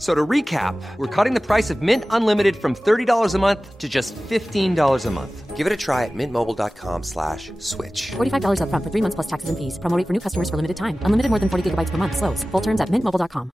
So to recap, we're cutting the price of Mint Unlimited from $30 a month to just $15 a month. Give it a try at mintmobile.com slash switch. $45 upfront for three months plus taxes and fees. Promo rate for new customers for limited time. Unlimited more than 40 gigabytes per month. Slows. Full terms at mintmobile.com.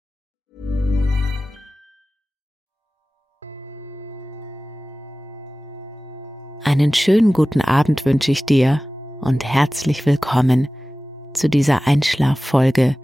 Einen schönen guten Abend wünsche ich dir und herzlich willkommen zu dieser Einschlaffolge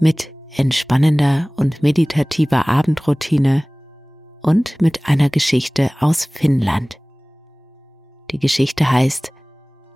mit entspannender und meditativer Abendroutine und mit einer Geschichte aus Finnland. Die Geschichte heißt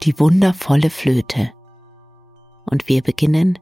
Die wundervolle Flöte und wir beginnen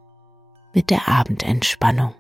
mit der Abendentspannung.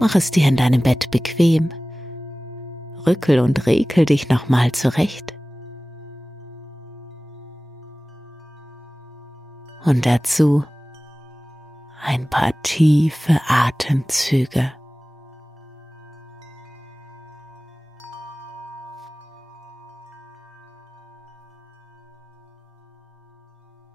Mach es dir in deinem Bett bequem, rückel und rekel dich nochmal zurecht. Und dazu ein paar tiefe Atemzüge.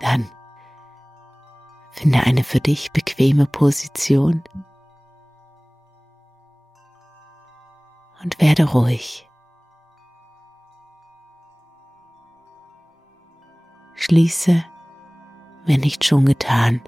Dann finde eine für dich bequeme Position und werde ruhig. Schließe, wenn nicht schon getan,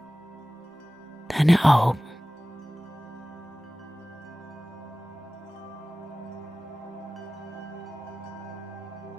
deine Augen.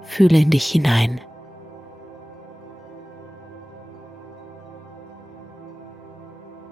Fühle in dich hinein.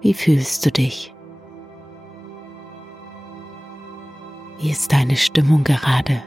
Wie fühlst du dich? Wie ist deine Stimmung gerade?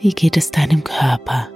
Wie geht es deinem Körper?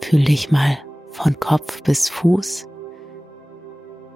Fühl dich mal von Kopf bis Fuß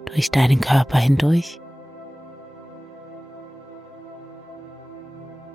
durch deinen Körper hindurch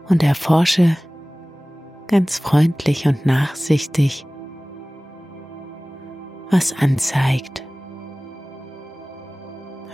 und erforsche ganz freundlich und nachsichtig, was anzeigt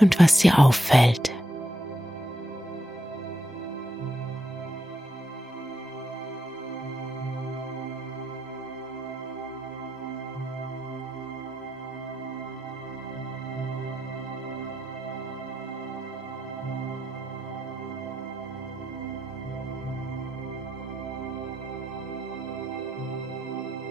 und was dir auffällt.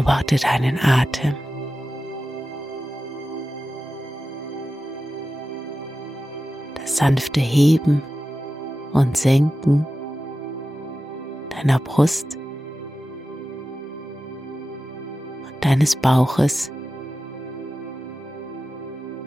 Beobachte deinen Atem. Das sanfte Heben und Senken deiner Brust und deines Bauches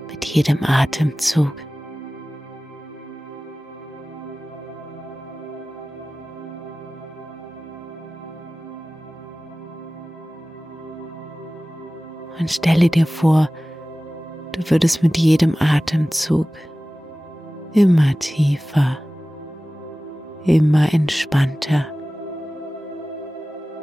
mit jedem Atemzug. Und stelle dir vor, du würdest mit jedem Atemzug immer tiefer, immer entspannter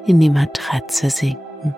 in die Matratze sinken.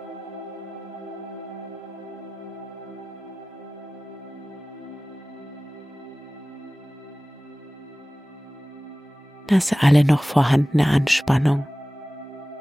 Lasse alle noch vorhandene Anspannung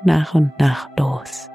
nach und nach los.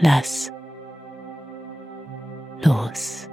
Lass los.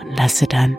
Und lasse dann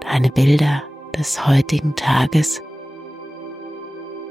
deine Bilder des heutigen Tages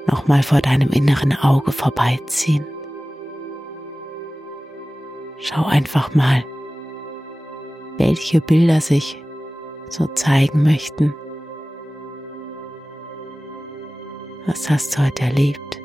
nochmal vor deinem inneren Auge vorbeiziehen. Schau einfach mal, welche Bilder sich so zeigen möchten. Was hast du heute erlebt?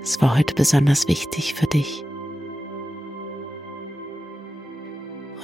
Was war heute besonders wichtig für dich?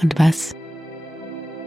Und was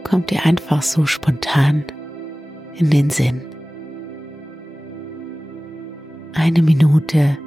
kommt dir einfach so spontan in den Sinn? Eine Minute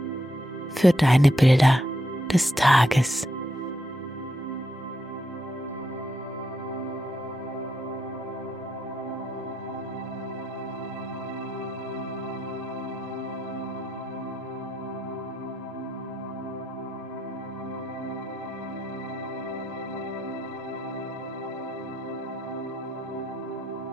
für deine Bilder des Tages.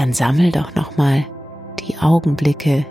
Dann sammel doch nochmal die Augenblicke,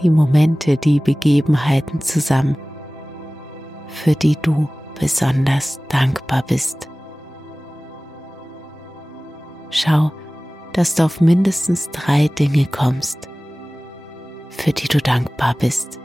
die Momente, die Begebenheiten zusammen, für die du besonders dankbar bist. Schau, dass du auf mindestens drei Dinge kommst, für die du dankbar bist.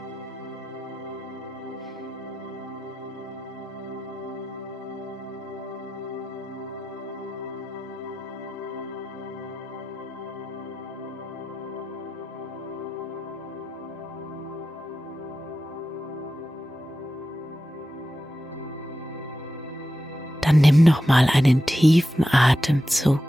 Dann nimm noch mal einen tiefen Atemzug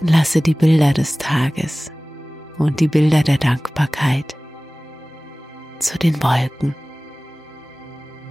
und lasse die Bilder des Tages und die Bilder der Dankbarkeit zu den Wolken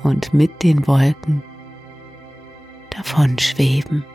und mit den Wolken davon schweben.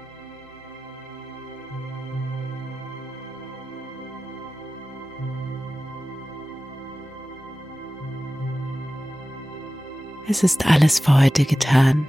Es ist alles für heute getan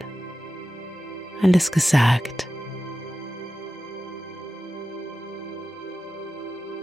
alles gesagt.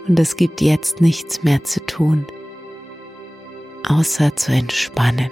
Und es gibt jetzt nichts mehr zu tun, außer zu entspannen.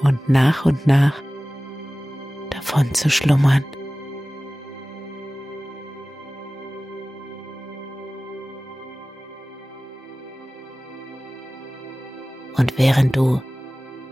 Und nach und nach davon zu schlummern. Und während du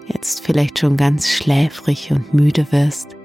jetzt vielleicht schon ganz schläfrig und müde wirst,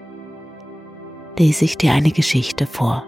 lese ich dir eine Geschichte vor.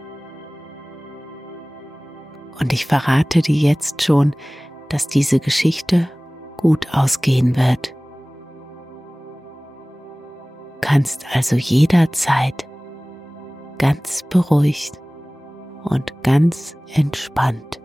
Und ich verrate dir jetzt schon, dass diese Geschichte gut ausgehen wird. Du kannst also jederzeit ganz beruhigt und ganz entspannt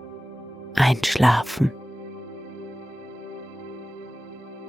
einschlafen.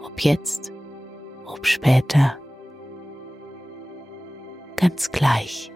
Ob jetzt ob später, ganz gleich.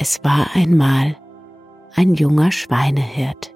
Es war einmal ein junger Schweinehirt.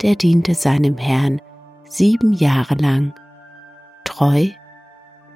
Der diente seinem Herrn sieben Jahre lang treu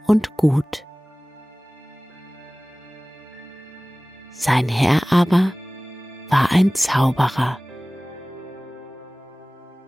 und gut. Sein Herr aber war ein Zauberer.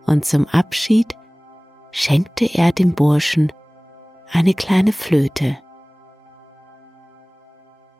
Und zum Abschied schenkte er dem Burschen eine kleine Flöte,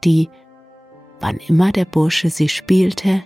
die, wann immer der Bursche sie spielte,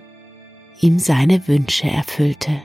ihm seine Wünsche erfüllte.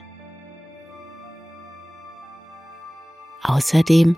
Außerdem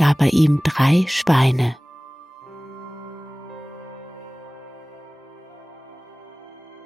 gab er ihm drei Schweine.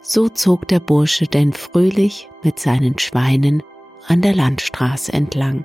So zog der Bursche denn fröhlich mit seinen Schweinen an der Landstraße entlang.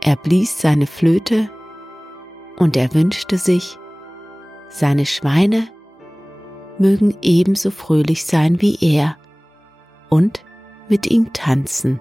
Er blies seine Flöte und er wünschte sich, seine Schweine mögen ebenso fröhlich sein wie er und mit ihm tanzen.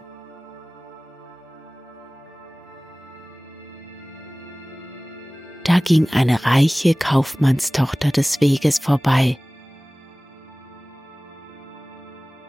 Ging eine reiche Kaufmannstochter des Weges vorbei.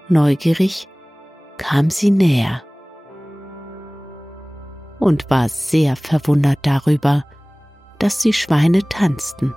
Neugierig kam sie näher und war sehr verwundert darüber, dass die Schweine tanzten.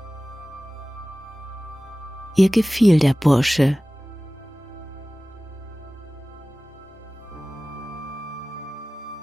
Ihr gefiel der Bursche.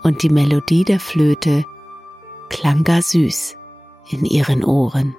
Und die Melodie der Flöte klang gar süß in ihren Ohren.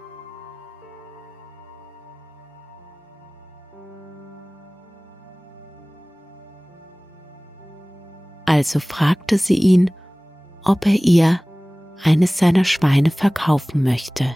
Also fragte sie ihn, ob er ihr eines seiner Schweine verkaufen möchte.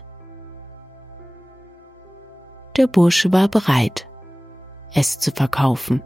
Der Bursche war bereit, es zu verkaufen.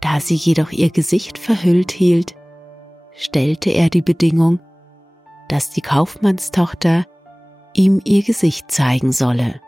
Da sie jedoch ihr Gesicht verhüllt hielt, stellte er die Bedingung, dass die Kaufmannstochter ihm ihr Gesicht zeigen solle.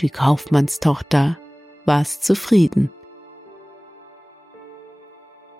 Die Kaufmannstochter war es zufrieden.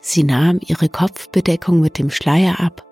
Sie nahm ihre Kopfbedeckung mit dem Schleier ab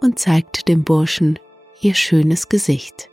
und zeigte dem Burschen ihr schönes Gesicht.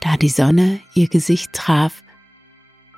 Da die Sonne ihr Gesicht traf,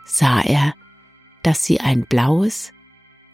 sah er, dass sie ein blaues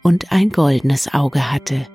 und ein goldenes Auge hatte.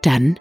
Dann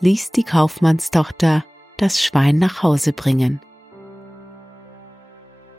ließ die Kaufmannstochter das Schwein nach Hause bringen.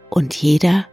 Und jeder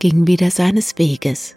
ging wieder seines Weges.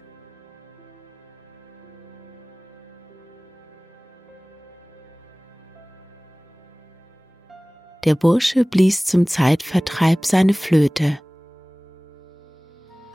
Der Bursche blies zum Zeitvertreib seine Flöte.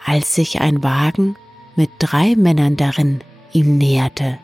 Als sich ein Wagen mit drei Männern darin ihm näherte.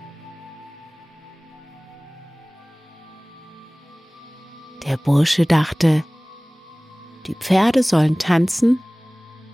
Der Bursche dachte, die Pferde sollen tanzen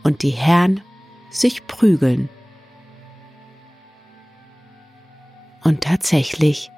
und die Herren sich prügeln. Und tatsächlich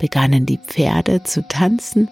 begannen die Pferde zu tanzen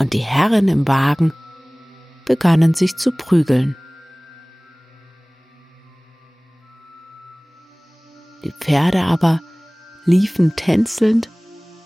und die Herren im Wagen begannen sich zu prügeln. Die Pferde aber liefen tänzelnd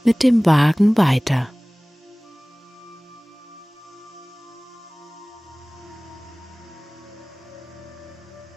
mit dem Wagen weiter.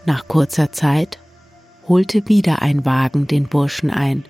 Nach kurzer Zeit holte wieder ein Wagen den Burschen ein.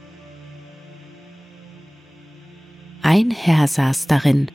Ein Herr saß darin,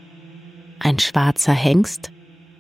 ein schwarzer Hengst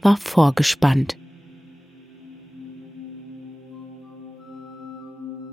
war vorgespannt.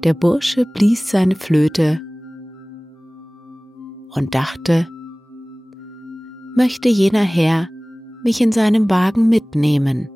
Der Bursche blies seine Flöte und dachte, möchte jener Herr mich in seinem Wagen mitnehmen.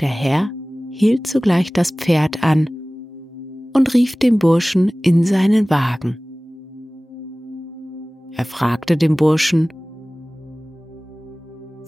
Der Herr hielt zugleich das Pferd an und rief den Burschen in seinen Wagen. Er fragte den Burschen,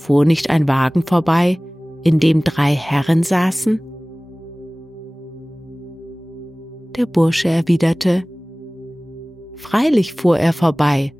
fuhr nicht ein Wagen vorbei, in dem drei Herren saßen? Der Bursche erwiderte, Freilich fuhr er vorbei,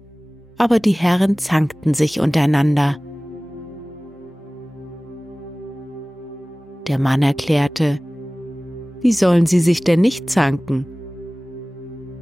aber die Herren zankten sich untereinander. Der Mann erklärte, wie sollen sie sich denn nicht zanken?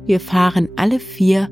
Wir fahren alle vier,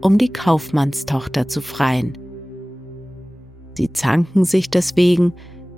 um die Kaufmannstochter zu freien. Sie zanken sich deswegen,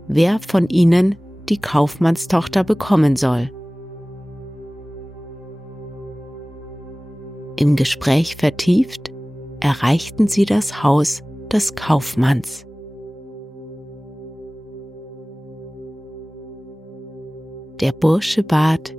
wer von ihnen die Kaufmannstochter bekommen soll. Im Gespräch vertieft erreichten sie das Haus des Kaufmanns. Der Bursche bat,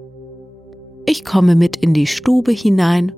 ich komme mit in die Stube hinein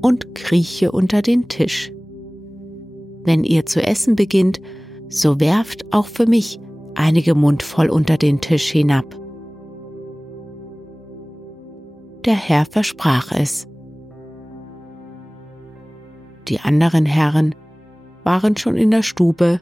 und krieche unter den Tisch. Wenn ihr zu essen beginnt, so werft auch für mich einige Mund voll unter den Tisch hinab. der Herr versprach es. Die anderen Herren waren schon in der Stube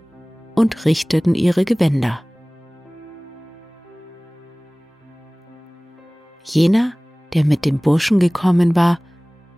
und richteten ihre Gewänder. Jener, der mit dem Burschen gekommen war,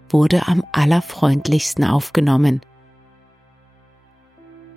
wurde am allerfreundlichsten aufgenommen.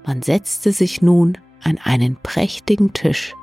Man setzte sich nun an einen prächtigen Tisch,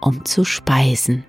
um zu speisen.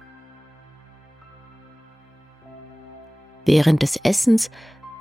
Während des Essens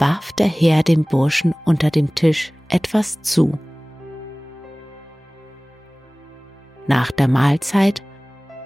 warf der Herr dem Burschen unter dem Tisch etwas zu. Nach der Mahlzeit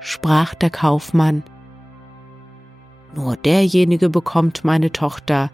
sprach der Kaufmann Nur derjenige bekommt meine Tochter,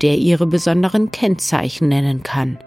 der ihre besonderen Kennzeichen nennen kann.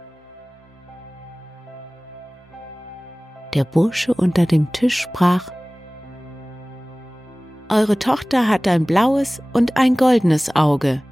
Der Bursche unter dem Tisch sprach Eure Tochter hat ein blaues und ein goldenes Auge.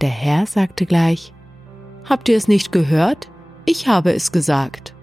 Der Herr sagte gleich Habt ihr es nicht gehört? Ich habe es gesagt.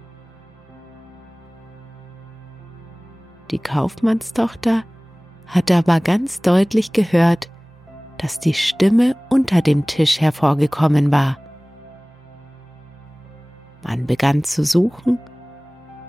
Die Kaufmannstochter hatte aber ganz deutlich gehört, dass die Stimme unter dem Tisch hervorgekommen war. Man begann zu suchen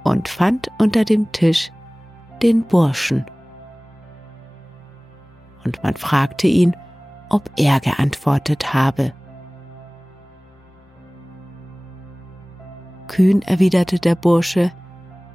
und fand unter dem Tisch den Burschen. Und man fragte ihn, ob er geantwortet habe. Kühn erwiderte der Bursche,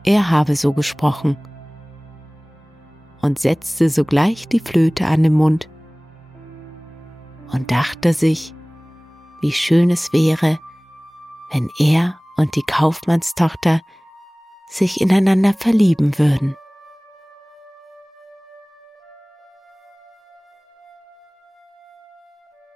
er habe so gesprochen und setzte sogleich die Flöte an den Mund und dachte sich, wie schön es wäre, wenn er und die Kaufmannstochter sich ineinander verlieben würden.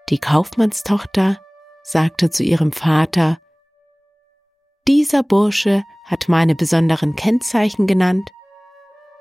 Die Kaufmannstochter sagte zu ihrem Vater, dieser Bursche hat meine besonderen Kennzeichen genannt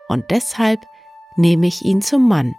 und deshalb nehme ich ihn zum Mann.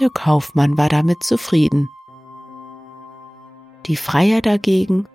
Der Kaufmann war damit zufrieden. Die Freier dagegen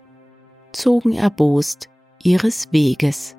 zogen erbost ihres Weges.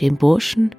Dem Burschen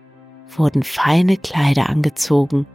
wurden feine Kleider angezogen,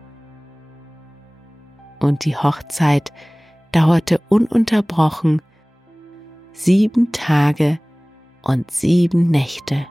und die Hochzeit dauerte ununterbrochen sieben Tage und sieben Nächte.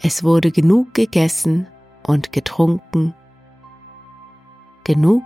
Es wurde genug gegessen und getrunken, genug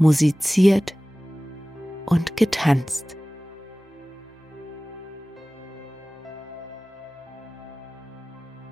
musiziert und getanzt.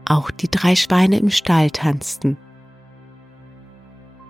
Auch die drei Schweine im Stall tanzten.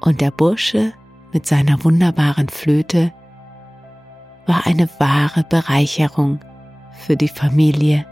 Und der Bursche mit seiner wunderbaren Flöte war eine wahre Bereicherung für die Familie.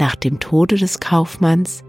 Nach dem Tode des Kaufmanns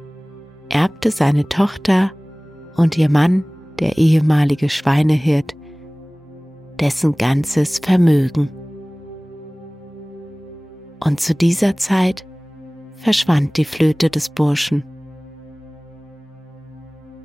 erbte seine Tochter und ihr Mann, der ehemalige Schweinehirt, dessen ganzes Vermögen. Und zu dieser Zeit verschwand die Flöte des Burschen.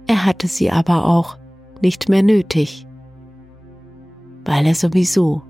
Er hatte sie aber auch nicht mehr nötig, weil er sowieso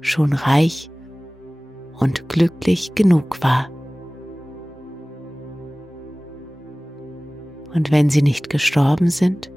schon reich und glücklich genug war. Und wenn sie nicht gestorben sind,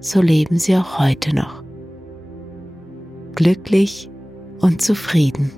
so leben sie auch heute noch, glücklich und zufrieden.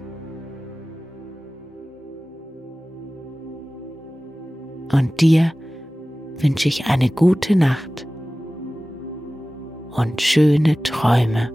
Und dir wünsche ich eine gute Nacht und schöne Träume.